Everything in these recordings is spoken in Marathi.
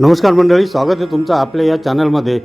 नमस्कार मंडळी स्वागत आहे तुमचं आपल्या या चॅनलमध्ये.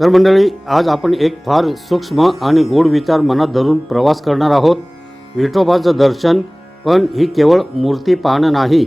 तर मंडळी आज आपण एक फार सूक्ष्म आणि गोड विचार मनात धरून प्रवास करणार आहोत. विठोबाचं दर्शन पण ही केवळ मूर्ती पाहणं नाही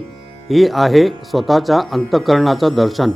ही आहे स्वतःच्या अंतकरणाचं दर्शन.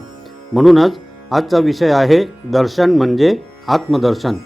म्हणूनच आजचा विषय आहे दर्शन म्हणजे आत्मदर्शन.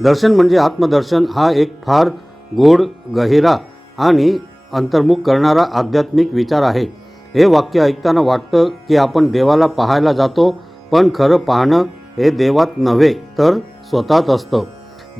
दर्शन म्हणजे आत्मदर्शन हा एक फार गोड गहिरा आणि अंतर्मुख करणारा आध्यात्मिक विचार आहे. हे वाक्य ऐकताना वाटतं की आपण देवाला पाहायला जातो पण खरं पाहणं हे देवात नव्हे तर स्वतःच असतं.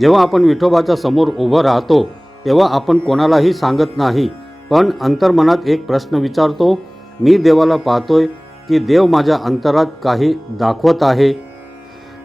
जेव्हा आपण विठोबाच्या समोर उभं राहतो तेव्हा आपण कोणालाही सांगत नाही पण अंतर्मनात एक प्रश्न विचारतो मी देवाला पाहतोय की देव माझ्या अंतरात काही दाखवत आहे.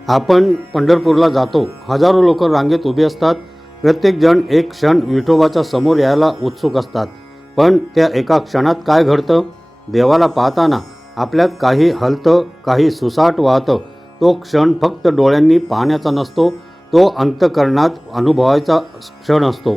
आपण पंढरपूरला जातो हजारो लोक रांगेत उभे असतात प्रत्येकजण एक क्षण विठोबाच्या समोर यायला उत्सुक असतात पण त्या एका क्षणात काय घडतं? देवाला पाहताना आपल्यात काही हलतं काही सुसाट वाहतं तो क्षण फक्त डोळ्यांनी पाहण्याचा नसतो तो अंतकरणात अनुभवायचा क्षण असतो.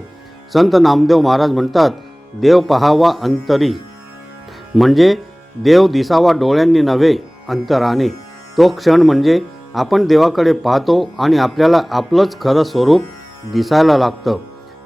संत नामदेव महाराज म्हणतात देव पहावा अंतरी. म्हणजे देव दिसावा डोळ्यांनी नव्हे अंतराने. तो क्षण म्हणजे आपण देवाकडे पाहतो आणि आपल्याला आपलंच खरं स्वरूप दिसायला लागतं.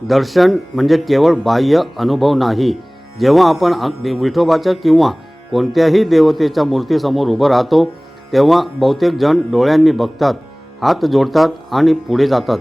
दर्शन म्हणजे केवळ बाह्य अनुभव नाही जेव्हा आपण विठोबाच्या किंवा कोणत्याही देवतेच्या मूर्तीसमोर उभं राहतो तेव्हा बहुतेक जण डोळ्यांनी बघतात हात जोडतात आणि पुढे जातात.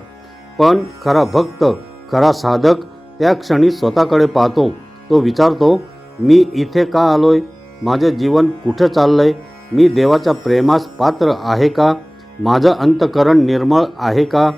पण खरा भक्त खरा साधक त्या क्षणी स्वतःकडे पाहतो. तो विचारतो मी इथे का आलोय? माझं जीवन कुठं चाललंय? मी देवाच्या प्रेमास पात्र आहे का? माझं अंतकरण निर्मळ आहे का?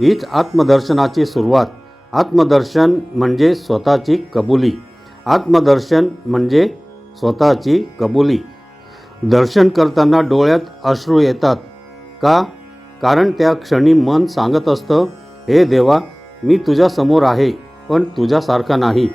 हीच आत्मदर्शनाची सुरुवात. आत्मदर्शन म्हणजे स्वतःची कबुली. आत्मदर्शन म्हणजे स्वतःची कबुली. दर्शन करताना डोळ्यात अश्रू येतात. का? कारण त्या क्षणी मन सांगत असतं हे देवा मी तुझ्यासमोर आहे पण तुझ्यासारखा नाही.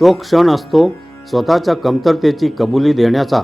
तो क्षण असतो स्वतःच्या कमतरतेची कबुली देण्याचा.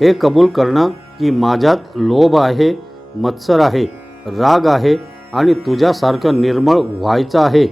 हे कबूल करणं की माझ्यात लोभ आहे मत्सर आहे राग आहे आणि तुझ्यासारखं निर्मळ व्हायचं आहे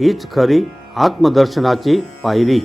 हीच खरी आत्मदर्शनाची पायरी.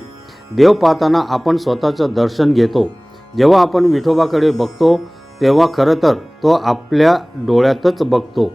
देव पाहताना आपण स्वतःचं दर्शन घेतो. जेव्हा आपण विठोबाकडे बघतो तेव्हा खरं तर तो आपल्या डोळ्यातच बघतो.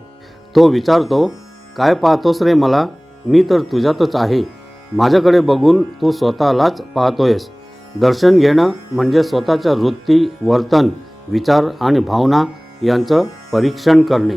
तो विचारतो काय पाहतोस रे मला? मी तर तुझ्यातच आहे. माझ्याकडे बघून तू स्वतःलाच पाहतोयस. दर्शन घेणं म्हणजे स्वतःच्या वृत्ती वर्तन विचार आणि भावना यांचं परीक्षण करणे.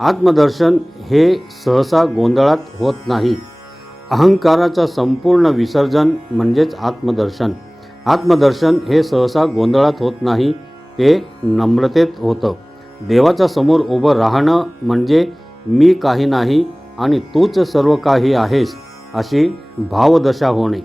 आत्मदर्शन हे सहसा गोंधळात होत नाही. अहंकाराचा संपूर्ण विसर्जन म्हणजेच आत्मदर्शन. आत्मदर्शन हे सहसा गोंधळात होत नाही ते नम्रतेत होतं. देवाच्या समोर उभं राहणं म्हणजे मी काही नाही आणि तूच सर्व काही आहेस अशी भावदशा होणे.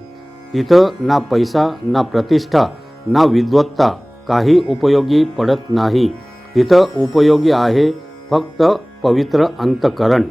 तिथं ना पैसा ना प्रतिष्ठा ना विद्वत्ता काही उपयोगी पडत नाही. तिथं उपयोगी आहे फक्त पवित्र अंतकरण.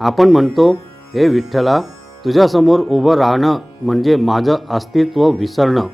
आपण म्हणतो हे विठ्ठला तुझ्यासमोर उभं राहणं म्हणजे माझं अस्तित्व विसरणं.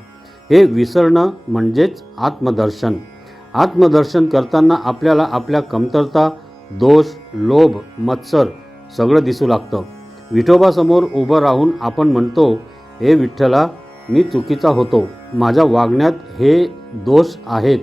हे विसरणं म्हणजेच आत्मदर्शन. आत्मदर्शन करताना आपल्याला आपल्या कमतरता दोष लोभ मत्सर सगळं दिसू लागतं. विठोबासमोर उभं राहून आपण म्हणतो हे विठ्ठला मी चुकीचा होतो. माझ्या वागण्यात हे दोष आहेत.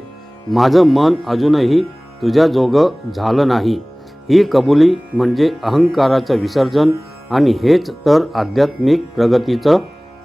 माझं मन अजूनही तुझ्याजोगं झालं नाही. ही कबुली म्हणजे अहंकाराचं विसर्जन आणि हेच तर आध्यात्मिक प्रगतीचं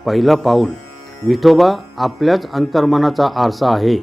पहिलं पाऊल. विठोबा आपल्याच अंतर्मनाचा आरसा आहे.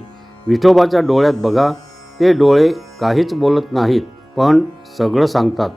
विठोबाच्या डोळ्यात बघा ते डोळे काहीच बोलत नाहीत पण सगळं सांगतात.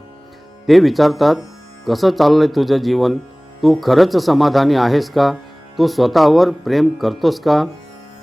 ते विचारतात कसं चाललं आहे तुझं जीवन? तू खरंच समाधानी आहेस का? तू स्वतःवर प्रेम करतोस का?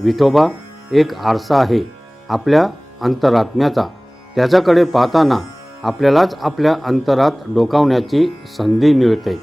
विठोबा एक आरसा आहे आपल्या अंतरात्म्याचा. त्याच्याकडे पाहताना आपल्यालाच आपल्या अंतरात डोकावण्याची संधी मिळते.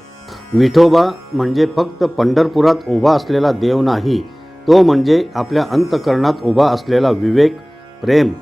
विठोबा म्हणजे फक्त पंढरपुरात उभा असलेला देव नाही तो म्हणजे आपल्या अंतकरणात उभा असलेला विवेक प्रेम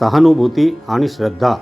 सहानुभूती आणि श्रद्धा.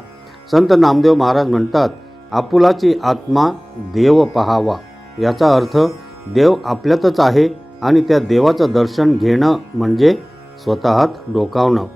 संत नामदेव महाराज म्हणतात आपुलाची आत्मा देव पहावा. याचा अर्थ देव आपल्यातच आहे आणि त्या देवाचं दर्शन घेणं म्हणजे स्वतःत डोकावणं.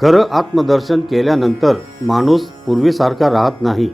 खरं आत्मदर्शन केल्यानंतर माणूस पूर्वीसारखा राहत नाही.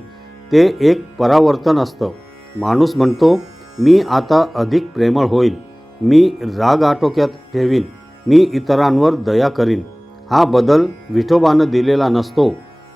ते एक परावर्तन असतं. माणूस म्हणतो मी आता अधिक प्रेमळ होईन. मी राग आटोक्यात ठेवीन. मी इतरांवर दया करीन. हा बदल विठोबानं दिलेला नसतो.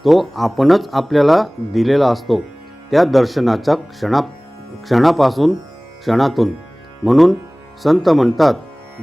तो आपणच आपल्याला दिलेला असतो. त्या दर्शनाच्या क्षणा क्षणापासून क्षणातून. म्हणून संत म्हणतात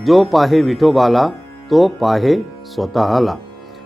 जो पाहे विठोबाला तो पाहे स्वतःला.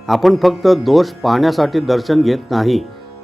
आपण फक्त दोष पाहण्यासाठी दर्शन घेत नाही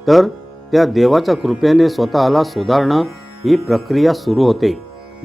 तर त्या देवाच्या कृपेने स्वतःला सुधारणं ही प्रक्रिया सुरू होते.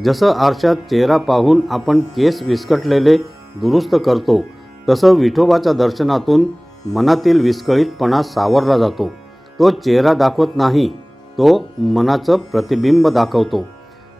जसं आरशात चेहरा पाहून आपण केस विस्कटलेले दुरुस्त करतो तसं विठोबाच्या दर्शनातून मनातील विस्कळीतपणा सावरला जातो. तो चेहरा दाखवत नाही तो मनाचं प्रतिबिंब दाखवतो.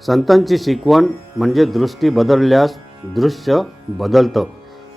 संतांची शिकवण म्हणजे दृष्टी बदलल्यास दृश्य बदलतं.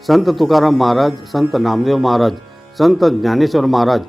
संत तुकाराम महाराज संत नामदेव महाराज संत ज्ञानेश्वर महाराज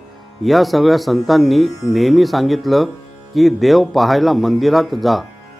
या सगळ्या संतांनी नेहमी सांगितलं की देव पाहायला मंदिरात जा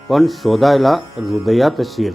पण शोधायला हृदयात शिर.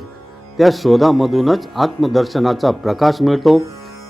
त्या शोधामधूनच आत्मदर्शनाचा प्रकाश मिळतो.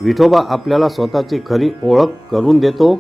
विठोबा आपल्याला स्वतःची खरी ओळख करून देतो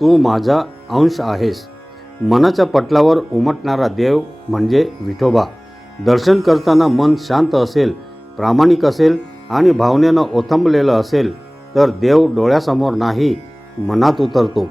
तू माझा अंश आहेस. मनाच्या पटलावर उमटणारा देव म्हणजे विठोबा. दर्शन करताना मन शांत असेल प्रामाणिक असेल आणि भावनेनं ओथंबलेलं असेल तर देव डोळ्यासमोर नाही मनात उतरतो.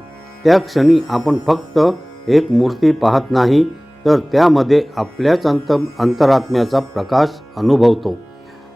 त्या क्षणी आपण फक्त एक मूर्ती पाहत नाही तर त्यामध्ये आपल्याच अंत अंतरात्म्याचा प्रकाश अनुभवतो.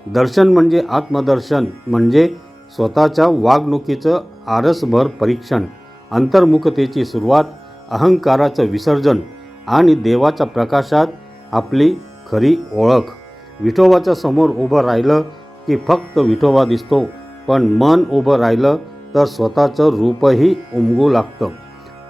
दर्शन म्हणजे आत्मदर्शन म्हणजे स्वतःच्या वागणुकीचं आरसभर परीक्षण अंतर्मुखतेची सुरुवात अहंकाराचं विसर्जन आणि देवाच्या प्रकाशात आपली खरी ओळख. विठोबाच्या समोर उभं राहिलं की फक्त विठोबा दिसतो पण मन उभं राहिलं तर स्वतःचं रूपही उमगू लागतं.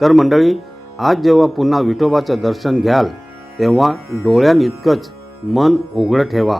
तर मंडळी आज जेव्हा पुन्हा विठोबाचं दर्शन घ्याल तेव्हा डोळ्यांइतकंच मन उघडं ठेवा.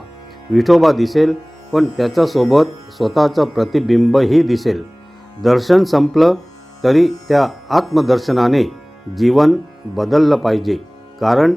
विठोबा दिसेल पण त्याच्यासोबत स्वतःचं प्रतिबिंबही दिसेल. दर्शन संपलं तरी त्या आत्मदर्शनाने जीवन बदललं पाहिजे. कारण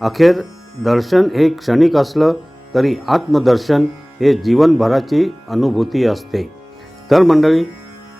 अखेर दर्शन हे क्षणिक असलं तरी आत्मदर्शन हे जीवनभराची अनुभूती असते. तर मंडळी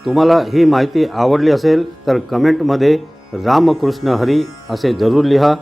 तुम्हाला ही माहिती आवडली असेल तर कमेंटमध्ये रामकृष्ण हरी असे जरूर लिहा.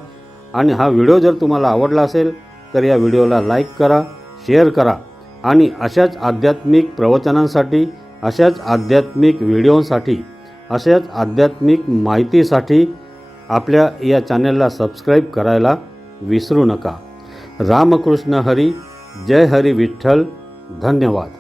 आणि हा व्हिडिओ जर तुम्हाला आवडला असेल तर या व्हिडिओला लाईक करा शेअर करा. आणि अशाच आध्यात्मिक प्रवचनांसाठी अशाच आध्यात्मिक व्हिडिओसाठी अशाच आध्यात्मिक माहितीसाठी आपल्या या चॅनलला सबस्क्राईब करायला विसरू नका. रामकृष्ण हरी जय हरी विठ्ठल धन्यवाद.